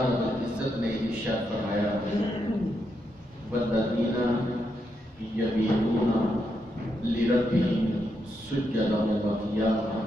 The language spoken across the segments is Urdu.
رب العزت نے ارشاد فرمایا والذین یبیتون لربهم سجدا و قیاما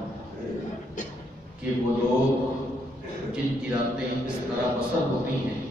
کہ وہ لوگ جن کی راتیں اس طرح بسر ہوتی ہیں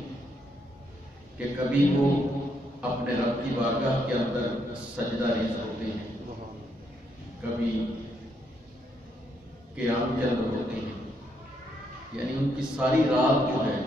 کہ کبھی وہ اپنے رب کی بارگاہ کے اندر سجدہ ریز ہوتے ہیں۔ کبھی قیام کے اندر ہوتے ہیں۔ یعنی ان کی ساری رات جو ہے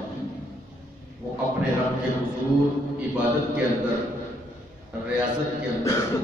وہ اپنے رب کے حضور عبادت کے اندر ریاضت کے اندر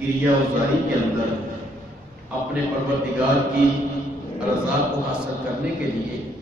گریا ازاری کے اندر اپنے پروردگار کی رضا کو حاصل کرنے کے لیے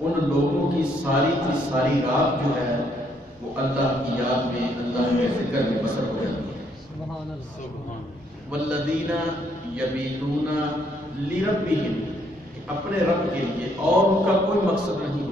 ان لوگوں کی ساری کی ساری رات جو ہے وہ اللہ کی یاد میں اللہ کے ذکر میں بسر ہو جاتی ہے۔ والذین یبیتون لربہم اپنے رب کے لیے اور ان کا کوئی مقصد نہیں۔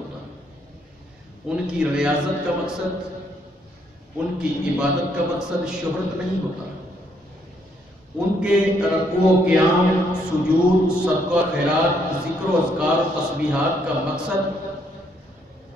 ان کی ریاضت کا مقصد، ان کی عبادت کا مقصد شہرت نہیں ہوتا۔ ان کے رکوع و قیام، سجود، صدقہ، خیرات، ذکر و اذکار و تسبیحات کا مقصد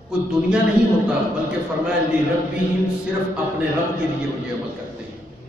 کوئی دنیا نہیں ہوتا، بلکہ فرمایا لی ربہم، صرف اپنے رب کے لیے مجھے عمل کرتے ہیں۔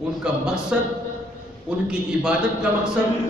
ان کا مقصد، ان کی عبادت کا مقصد،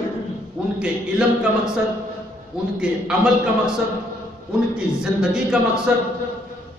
ان کے علم کا مقصد، ان کے عمل کا مقصد ان کی زندگی کا مقصد؟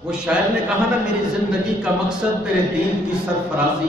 وہ شاعر نے کہا نا، میری زندگی کا مقصد تیرے دین کی سرفرازی،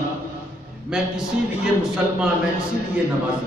میں اسی لیے مسلمان، میں اسی لیے نمازی۔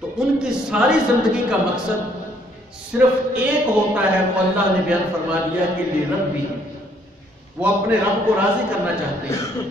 تو ان کی ساری زندگی کا مقصد صرف ایک ہوتا ہے، وہ اللہ نے بیان فرما دیا کہ لی رب بھی۔ وہ اپنے رب کو راضی کرنا چاہتے ہیں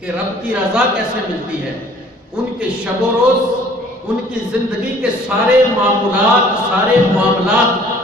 کہ رب کی رضا کیسے ملتی ہے۔ ان کے شب و روز، ان کی زندگی کے سارے معمولات سارے معاملات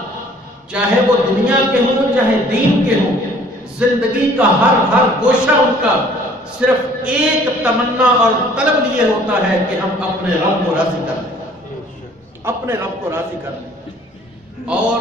چاہے وہ دنیا کے ہوں، چاہے دین کے ہوں، زندگی کا ہر ہر گوشہ ان کا صرف ایک تمنا اور طلب لیے ہوتا ہے کہ ہم اپنے رب کو راضی کر لیں۔ اپنے رب کو راضی کر لیں۔ اور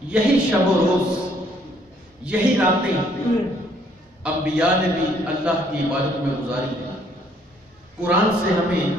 یہی شب و روز، یہی راتیں انبیاء نے بھی اللہ کی عبادت میں گزاری۔ ہے قرآن سے ہمیں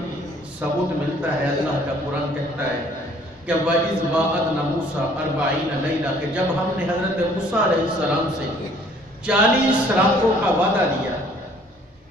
ثبوت ملتا ہے، اللہ کا قرآن کہتا ہے کہ وَإِذْ وَعَدْنَا مُوسَىٰ أَرْبَعِينَ لَيْلَةً کہ جب ہم نے حضرت موسیٰ علیہ السلام سے چالیس راتوں کا وعدہ لیا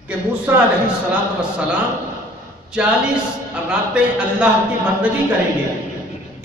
کہ موسیٰ علیہ السلام چالیس راتیں اللہ کی بندگی کریں گے،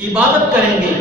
عبادت کریں گے،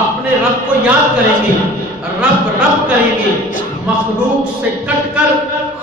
اپنے رب کو یاد کریں گے، رب رب کریں گے، مخلوق سے کٹ کر،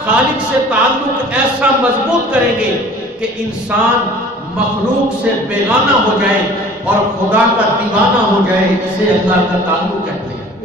خالق سے تعلق ایسا مضبوط کریں گے کہ انسان مخلوق سے بیگانہ ہو جائے اور خدا کا دیوانہ ہو جائے اسے اللہ کا تعلق کہتے ہیں۔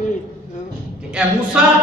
کہ اے موسیٰ،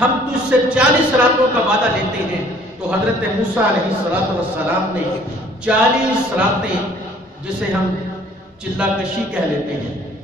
ہم تجھ سے چالیس راتوں کا وعدہ لیتے ہیں۔ تو حضرت موسیٰ علیہ السلام نے چالیس راتیں جسے ہم چلا کشی کہہ لیتے ہیں،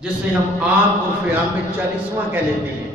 جسے ہم عام عرف عام میں چالیسواں کہہ لیتے ہیں۔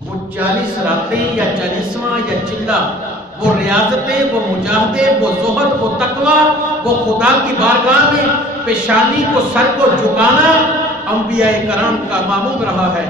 وہ چالیس راتیں یا چالیسواں یا چلا وہ ریاضتیں، وہ مجاہدے وہ زہد، وہ تقوی، وہ خدا کی بارگاہ میں پیشانی کو سر کو جھکانا انبیاء کرام کا معمول رہا ہے۔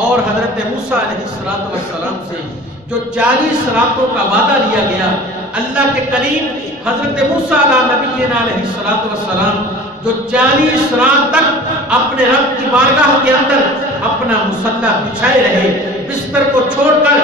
اور حضرت موسیٰ علیہ السلام سے جو چالیس راتوں کا وعدہ لیا گیا، اللہ کے کریم حضرت موسیٰ علیہ السلام جو چالیس رات تک اپنے رب کی بارگاہ کے اندر اپنا مسلح بچھائے رہے، بستر کو چھوڑ کر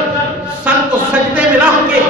سر کو سجدے میں رکھ کے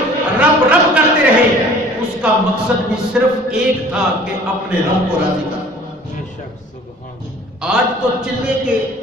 رب رب کرتے رہے اس کا مقصد بھی صرف ایک تھا کہ اپنے رب کو راضی کر۔ آج تو چلے کے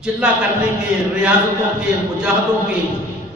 چلا کرنے کے، ریاضتوں کے، مجاہدوں کے،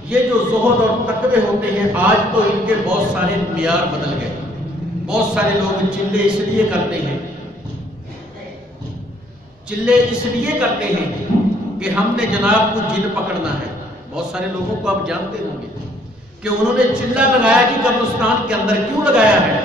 یہ جو زہد اور تقوی ہوتے ہیں، آج تو ان کے بہت سارے معیار بدل گئے۔ بہت سارے لوگ چلے اس لیے کرتے ہیں۔ چلے اس لیے کرتے ہیں کہ ہم نے جناب کو جن پکڑنا ہے۔ بہت سارے لوگوں کو آپ جانتے ہوں گے۔ کہ انہوں نے چلا لگایا کہ قبرستان کے اندر کیوں لگایا ہے؟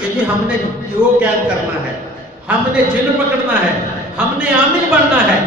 کہ جی ہم نے گروہ قید کرنا ہے، ہم نے جن پکڑنا ہے، ہم نے عامل بننا ہے،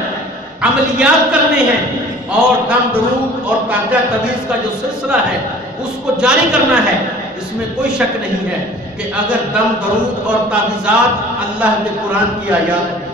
عملیات کرنے ہیں اور دم درود اور تاجہ تبیز کا جو سلسلہ ہے، اس کو جاری کرنا ہے، اس میں کوئی شک نہیں ہے کہ اگر دم درود اور تعویذات اللہ کے قرآن کی آیات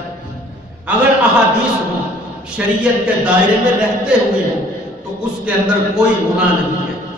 اگر احادیث ہوں، شریعت کے دائرے میں رہتے ہوئے ہوں، تو اس کے اندر کوئی گناہ نہیں ہے۔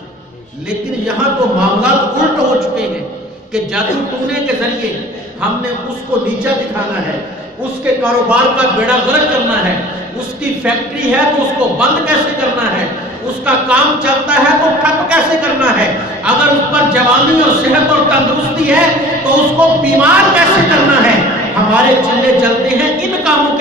لیکن یہاں تو معاملات الٹ ہو چکے ہیں کہ جادو ٹونے کے ذریعے ہم نے اس کو نیچا دکھانا ہے، اس کے کاروبار کا بیڑا غرق کرنا ہے، اس کی فیکٹری ہے تو اس کو بند کیسے کرنا ہے، اس کا کام چلتا ہے تو ٹھپ کیسے کرنا ہے؟ اگر اس پر جوانی اور صحت اور تندرستی ہے تو اس کو بیمار کیسے کرنا ہے؟ ہمارے چلے چلتے ہیں ان کاموں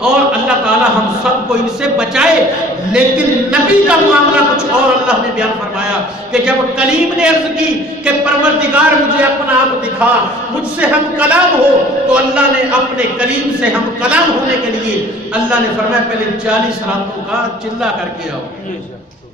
اور اللہ تعالی ہم سب کو ان سے بچائے۔ لیکن نبی کا معاملہ کچھ اور اللہ نے بیان فرمایا کہ جب کلیم نے عرض کی کہ پروردگار مجھے اپنا آپ دکھا مجھ سے ہم کلام ہو تو اللہ نے اپنے کلیم سے ہم کلام ہونے کے لیے اللہ نے فرمایا پہلے چالیس راتوں کا چلہ کر کے آؤ۔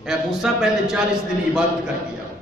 اے موسیٰ پہلے چالیس دن عبادت کر کے آؤ۔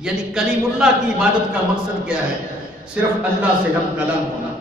یعنی کلیم اللہ کی عبادت کا مقصد کیا ہے؟ صرف اللہ سے ہم کلام ہونا۔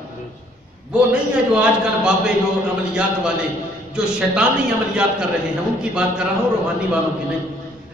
وہ نہیں ہے جو آج کل بابے جو عملیات والے، جو شیطانی عملیات کر رہے ہیں، ان کی بات کر رہا ہوں، روحانی والوں کی نہیں۔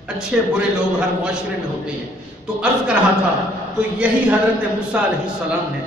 اچھے، برے لوگ ہر معاشرے میں ہوتے ہیں۔ تو عرض کر رہا تھا، تو یہی حضرت موسیٰ علیہ السلام ہے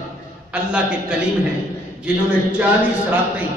اللہ کے کلیم ہیں، جنہوں نے چالیس راتیں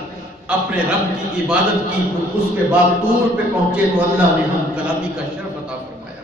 اپنے رب کی عبادت کی اس کے بعد دور پہ پہنچے تو اللہ نے ہم کلامی کا شرف عطا فرمایا۔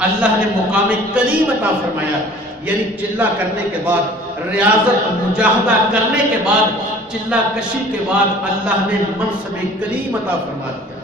اللہ نے مقام کلیم عطا فرمایا یعنی چلہ کرنے کے بعد ریاضت مجاہدہ کرنے کے بعد چلہ کشی کے بعد اللہ نے منصب کلیم عطا فرما دیا۔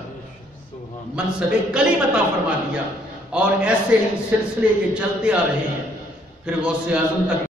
منصب کلیم عطا فرما دیا۔ اور ایسے ہی سلسلے یہ چلتے آ رہے ہیں۔ پھر غوث اعظم تک